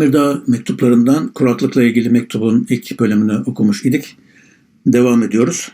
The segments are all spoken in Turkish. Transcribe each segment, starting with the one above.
Emirdağ mektuplarından kuraklıkla ilgili mektubun ilk bölümünü okumuş idik. Devam ediyoruz.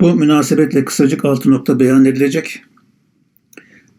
Bu münasebetle kısacık altı nokta beyan edilecek.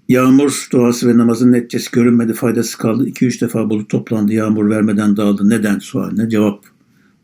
Yağmur duası ve namazın neticesi görünmedi, faydası kaldı. 2-3 defa bulut toplandı, yağmur vermeden dağıldı. Neden sualine cevap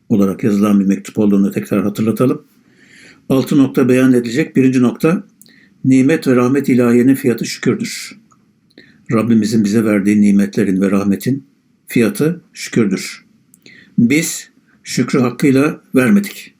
olarak yazılan bir mektup olduğunu tekrar hatırlatalım. Altı nokta beyan edilecek. Birinci nokta, nimet ve rahmet ilahiyenin fiyatı şükürdür. Rabbimizin bize verdiği nimetlerin ve rahmetin fiyatı şükürdür. Biz şükrü hakkıyla vermedik.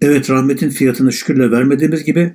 Evet rahmetin fiyatını şükürle vermediğimiz gibi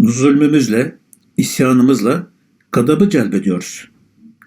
zulmümüzle, isyanımızla gadabı celbediyoruz.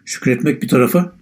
Şükretmek bir tarafa,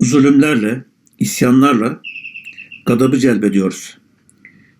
zulümlerle, isyanlarla gadabı celbediyoruz.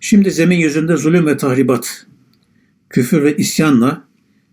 Şimdi zemin yüzünde zulüm ve tahribat, küfür ve isyanla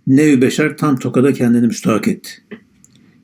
nevi beşer tam tokada kendini müstahak etti.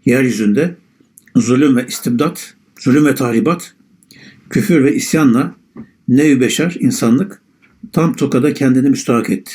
Yeryüzünde zulüm ve istibdat, zulüm ve tahribat, küfür ve isyanla nevi beşer, insanlık tam tokada kendini müstahak etti.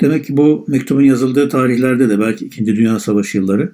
Demek ki bu mektubun yazıldığı tarihlerde de belki 2. Dünya Savaşı yılları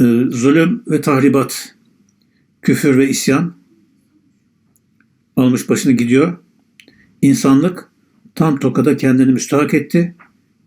e, zulüm ve tahribat, küfür ve isyan almış başını gidiyor. İnsanlık tam tokada kendini müstahak etti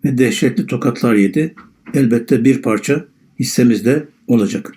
ve dehşetli tokatlar yedi. Elbette bir parça hissemizde olacak.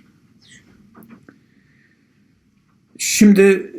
Şimdi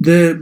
de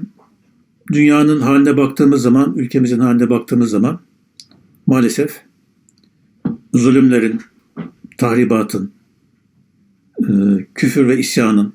dünyanın haline baktığımız zaman, ülkemizin haline baktığımız zaman maalesef zulümlerin, tahribatın, e, küfür ve isyanın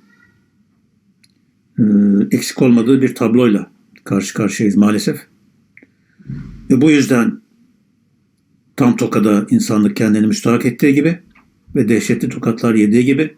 e, eksik olmadığı bir tabloyla karşı karşıyayız maalesef. Ve bu yüzden tam tokada insanlık kendini müstahak ettiği gibi ve dehşetli tokatlar yediği gibi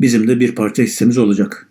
bizim de bir parça hissemiz olacak.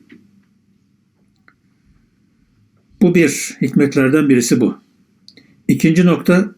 Bu bir hikmetlerden birisi bu. İkinci nokta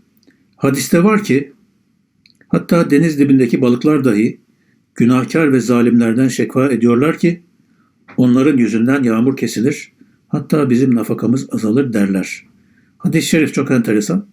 hadiste var ki hatta deniz dibindeki balıklar dahi günahkar ve zalimlerden şekva ediyorlar ki onların yüzünden yağmur kesilir hatta bizim nafakamız azalır derler. Hadis-i şerif çok enteresan.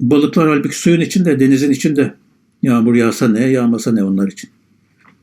Balıklar halbuki suyun içinde, denizin içinde. Yağmur yağsa ne, yağmasa ne onlar için.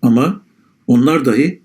Ama onlar dahi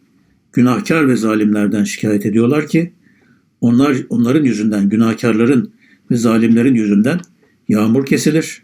günahkar ve zalimlerden şikayet ediyorlar ki onlar onların yüzünden, günahkarların ve zalimlerin yüzünden yağmur kesilir.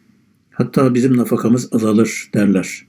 Hatta bizim nafakamız azalır derler.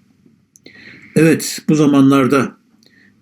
Evet bu zamanlarda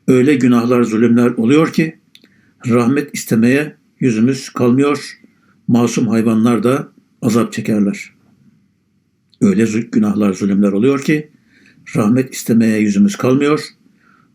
öyle günahlar, zulümler oluyor ki rahmet istemeye yüzümüz kalmıyor. Masum hayvanlar da azap çekerler. Öyle günahlar, zulümler oluyor ki rahmet istemeye yüzümüz kalmıyor.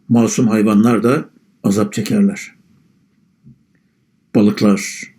Masum hayvanlar da azap çekerler. Balıklar,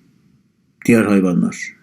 diğer hayvanlar.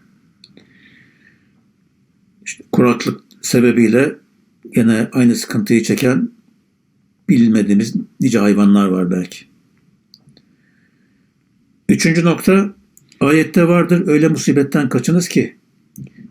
İşte kuraklık sebebiyle yine aynı sıkıntıyı çeken bilmediğimiz nice hayvanlar var belki. Üçüncü nokta ayette vardır öyle musibetten kaçınız ki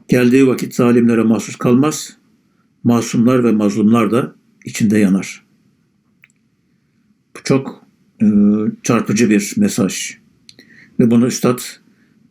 Geldiği vakit zalimlere mahsus kalmaz, masumlar ve mazlumlar da içinde yanar. Bu çok e, çarpıcı bir mesaj. Ve bunu Üstad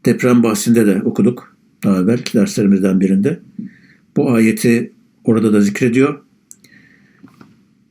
deprem bahsinde de okuduk daha evvel derslerimizden birinde. Bu ayeti orada da zikrediyor.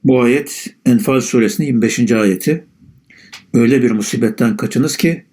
Bu ayet Enfal suresinin 25. ayeti. Öyle bir musibetten kaçınız ki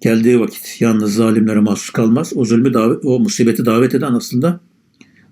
geldiği vakit yalnız zalimlere mahsus kalmaz. O zulmü davet, o musibeti davet eden aslında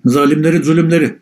zalimlerin zulümleri.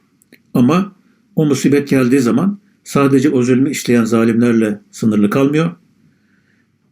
Ama o musibet geldiği zaman sadece o zulmü işleyen zalimlerle sınırlı kalmıyor.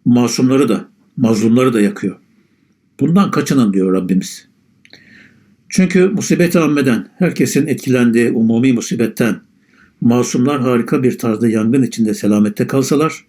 Masumları da, mazlumları da yakıyor. Bundan kaçının diyor Rabbimiz. Çünkü musibeti ammeden, herkesin etkilendiği umumi musibetten masumlar harika bir tarzda yangın içinde selamette kalsalar,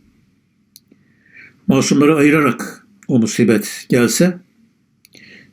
masumları ayırarak o musibet gelse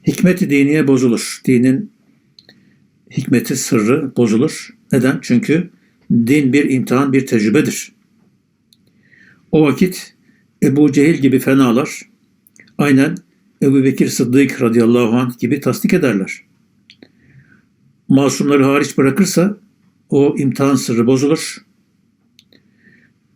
hikmet-i diniye bozulur. Dinin hikmeti sırrı bozulur. Neden? Çünkü din bir imtihan, bir tecrübedir. O vakit Ebu Cehil gibi fenalar aynen Ebu Bekir Sıddık radıyallahu anh gibi tasdik ederler. Masumları hariç bırakırsa o imtihan sırrı bozulur.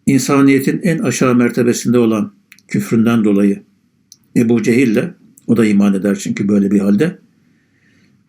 İnsaniyetin en aşağı mertebesinde olan küfründen dolayı Ebu Cehil'le, o da iman eder çünkü böyle bir halde,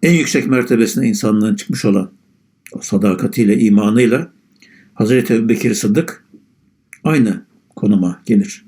en yüksek mertebesine insanlığın çıkmış olan o sadakatiyle, imanıyla Hazreti Ebubekir Sıddık aynı konuma gelir.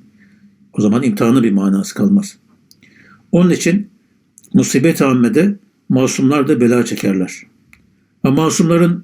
O zaman imtihanı bir manası kalmaz. Onun için musibet ammede masumlar da bela çekerler. Ama masumların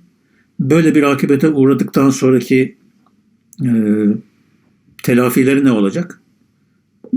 böyle bir akibete uğradıktan sonraki e, telafileri ne olacak?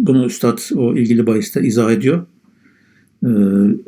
Bunu Üstad o ilgili bahiste izah ediyor. E,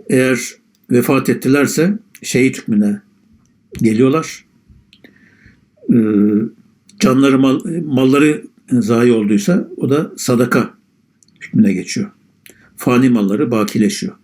eğer vefat ettilerse şehit hükmüne geliyorlar. E, canları, mal, malları zayi olduysa o da sadaka hükmüne geçiyor. Fani malları bakileşiyor.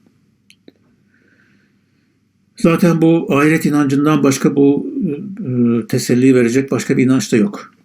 Zaten bu ahiret inancından başka bu e, teselli verecek başka bir inanç da yok.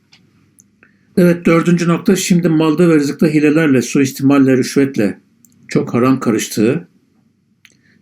Evet dördüncü nokta şimdi malda ve rızıkta hilelerle, suistimalle, rüşvetle çok haram karıştığı.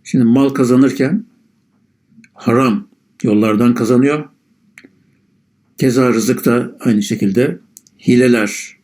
Şimdi mal kazanırken haram yollardan kazanıyor. Keza rızık da aynı şekilde hileler,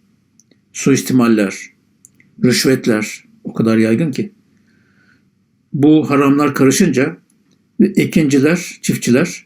suistimaller, rüşvetler o kadar yaygın ki. Bu haramlar karışınca ikinciler, çiftçiler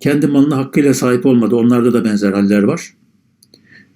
kendi malına hakkıyla sahip olmadı. Onlarda da benzer haller var.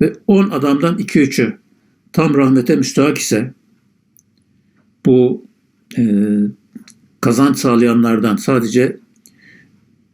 Ve 10 adamdan 2-3'ü tam rahmete müstahak ise bu e, kazanç sağlayanlardan sadece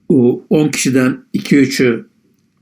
o 10 kişiden 2-3'ü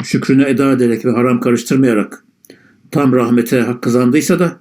şükrünü eda ederek ve haram karıştırmayarak tam rahmete hak kazandıysa da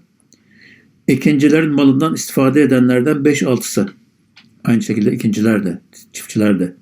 ikincilerin malından istifade edenlerden 5-6'sı aynı şekilde ikinciler de, çiftçiler de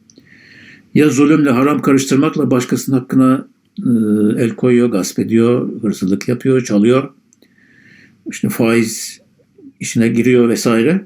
ya zulümle haram karıştırmakla başkasının hakkına el koyuyor, gasp ediyor, hırsızlık yapıyor, çalıyor. İşte faiz işine giriyor vesaire.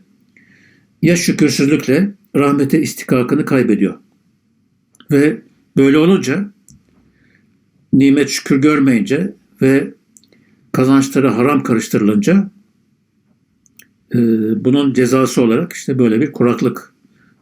Ya şükürsüzlükle rahmete istikakını kaybediyor. Ve böyle olunca nimet şükür görmeyince ve kazançları haram karıştırılınca e, bunun cezası olarak işte böyle bir kuraklık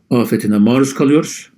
afetine maruz kalıyoruz.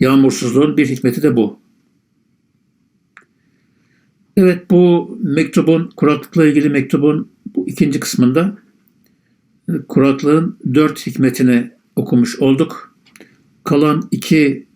Yağmursuzluğun bir hikmeti de bu. Evet bu mektubun, kuraklıkla ilgili mektubun bu ikinci kısmında e, kuraklığın dört hikmetini okumuş olduk. Kalan iki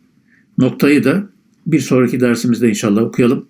noktayı da bir sonraki dersimizde inşallah okuyalım.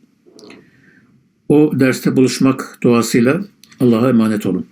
O derste buluşmak duasıyla Allah'a emanet olun.